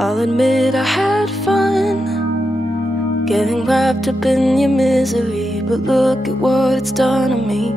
I'll admit I had fun Getting wrapped up in your misery But look at what it's done to me.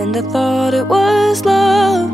And I thought it was love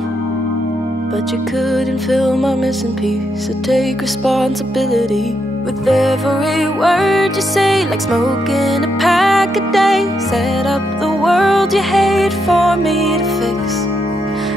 But you couldn't fill my missing piece. So take responsibility With every word you say Like smoking a pack a day. Set up the world you hate for me to fix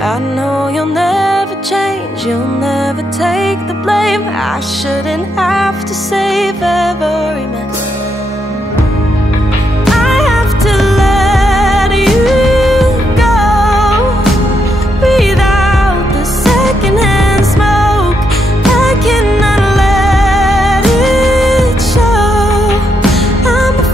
I know you'll never change, you'll never take the blame. I shouldn't have to save every mess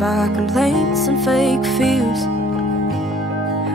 by complaints and fake fears.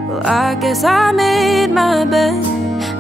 Well, I guess I made my bed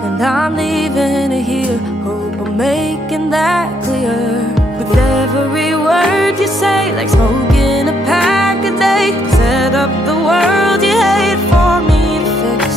and I'm leaving it here. Hope I'm making that clear. With every word you say, like smoking a pack a day, set up the world you hate for me to fix.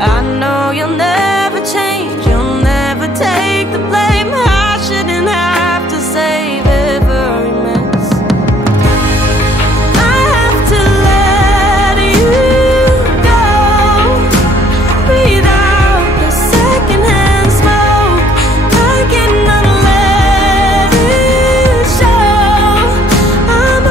I know you'll never.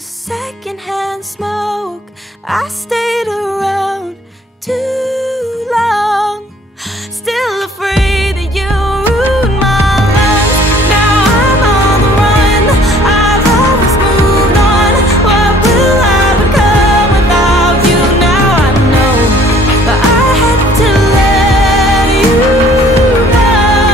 secondhand smoke. I stay